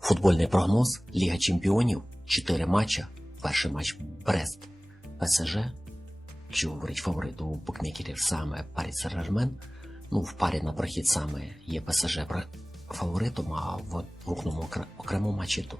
Футбольний прогноз Ліга Чемпіонів. 4 матча. Перший матч Брест ПСЖ. Що говорить фаворит у букмекерів саме Парі Сен-Жермен. Ну, в парі на прохід саме є ПСЖ фаворитом, а в рухному окре- окремому матчі то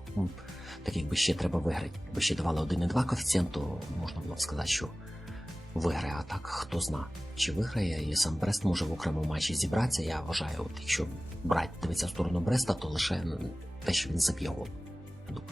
так якби ще треба виграти. Якби ще давали 1,2 коефіцієнт, то можна було б сказати, що виграє, а так хто зна, чи виграє, і сам Брест може в окремому матчі зібратися. Я вважаю, от якщо брати дивитися в сторону Бреста, то лише те, що він заб'є гол.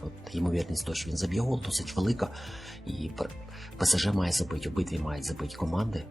От Ймовірність того, що він заб'є гол, досить велика. І ПСЖ має забити, обидві мають забити команди.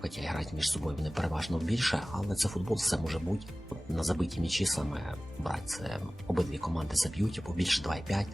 Хоча грають між собою вони переважно більше, але це футбол, все може бути. От на забиті м'ячі саме брати це обидві команди заб'ють, або більше 2,5,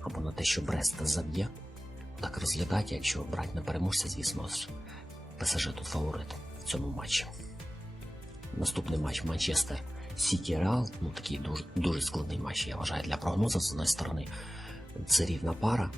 або на те, що Брест заб'є. Так розглядати, якщо брати на переможця, звісно ПСЖ тут фаворит в цьому матчі. Наступний матч Манчестер Сіті Реал. Ну такий дуже, дуже складний матч, я вважаю, для прогнозу. З однієї сторони, це рівна пара.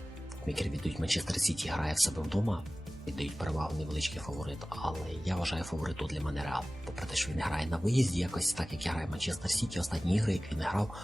Мікер віддають Манчестер Сіті грає в себе вдома, віддають перевагу невеличкий фаворит, але я вважаю фавориту для мене Реал. Попри те, що він грає на виїзді, якось так як я граю Манчестер Сіті, останні ігри, як він грав,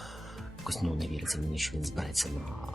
якось ну не віриться мені, що він збереться на.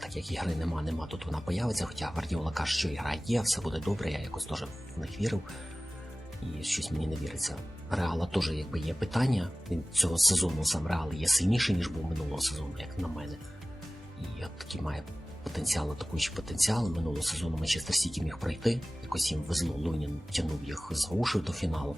Так як ігри нема, нема, тут вона появиться, хоча Гвардіола каже, що ігра є, все буде добре, я якось теж в них вірив. І щось мені не віриться. Реала теж якби є питання. Він цього сезону сам Реал є сильніший, ніж був минулого сезону, як на мене. І от такий має потенціал, атакуючий потенціал. Минулого сезону Манчестер Сіті міг пройти. Якось їм везло, Лунін тягнув їх з гуші до фіналу.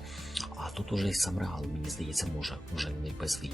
А тут уже і сам Реал, мені здається, може вже не без свої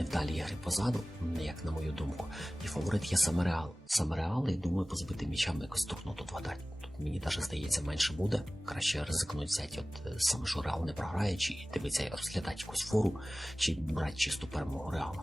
невдалі ігри позаду, як на мою думку. І фаворит є саме Реал. Саме Реал, і думаю, по збитим м'ячам якось трохну тут вода. Тут мені навіть здається менше буде. Краще ризикнуть взяти, от саме що Реал не програє, чи дивитися розглядати якусь фору, чи брати чисту перемогу Реала.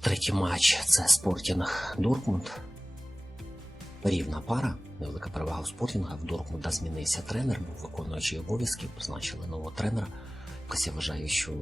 Третій матч це Спортінг Дортмунд. Рівна пара, невелика перевага у Спортінга. В Дортмунда змінився тренер, був виконуючий обов'язки, позначили нового тренера. Якось я вважаю, що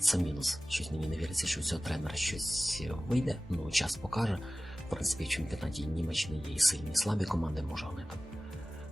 це мінус. Щось мені не віриться, що у цього тренера щось вийде. Ну, час покаже. В принципі, в чемпіонаті Німеччини є і сильні, і слабі команди, може вони там.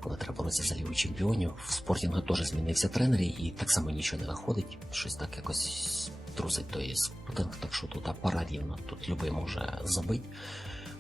Але треба боротися за лігу чемпіонів. В Спортінгу теж змінився тренер, і так само нічого не виходить. Щось так якось трусить той спортинг, так що тут пара рівна. Тут любий може забити,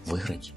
виграти.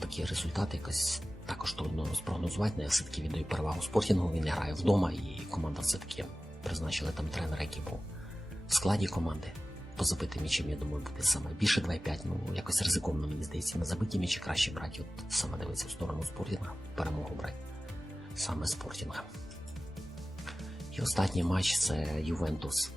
Такі результати якось також трудно спрогнозувати, я все-таки віддаю перевагу спортінгу. Він грає вдома, і команда все-таки призначили там тренера, який був в складі команди. По забитим м'ячам, я думаю, буде саме більше 2,5, ну якось ризиковно, мені здається, на забиті м'ячі краще брати. От саме дивитися в сторону спортінга, перемогу брати саме спортінга. І останній матч це Ювентус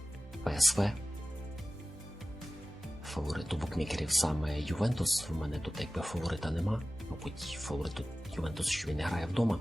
ПСВ. Фаворит у букмекерів саме Ювентус. У мене тут якби фаворита нема. Мабуть, фаворит Ювентус, що він не грає вдома.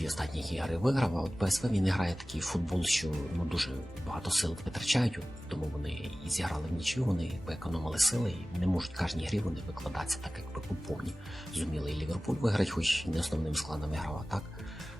Дві останні ігри виграв, а от ПСВ він грає такий футбол, що ну, дуже багато сил витрачають, тому вони і зіграли в нічию, вони економили сили і не можуть кожній грі вони викладатися так, якби по повні. Зуміли і Ліверпуль виграти, хоч не основним складом грав, а так.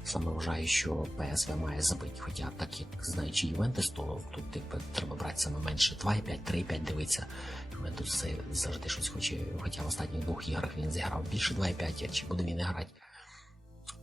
Саме вважаю, що ПСВ має забити. Хоча так як знаючи Ювентус, то тут якби треба брати саме менше 2,5, 3,5 дивитися. Ювентус це завжди щось хоче, хоча в останніх двох іграх він зіграв більше 2,5, а чи буде він грати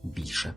більше.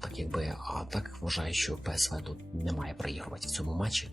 Так якби, а так вважаю, що ПСВ тут не має проігрувати в цьому матчі.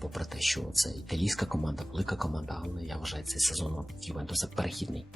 Попри те, що це італійська команда, велика команда, але я вважаю цей сезон от Ювентуса перехідний.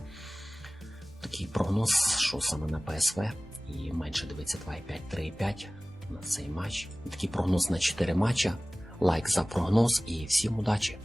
Такий прогноз, що саме на ПСВ, і менше дивиться 2,5, 3,5 на цей матч. Такий прогноз на 4 матча. Лайк за прогноз і всім удачі!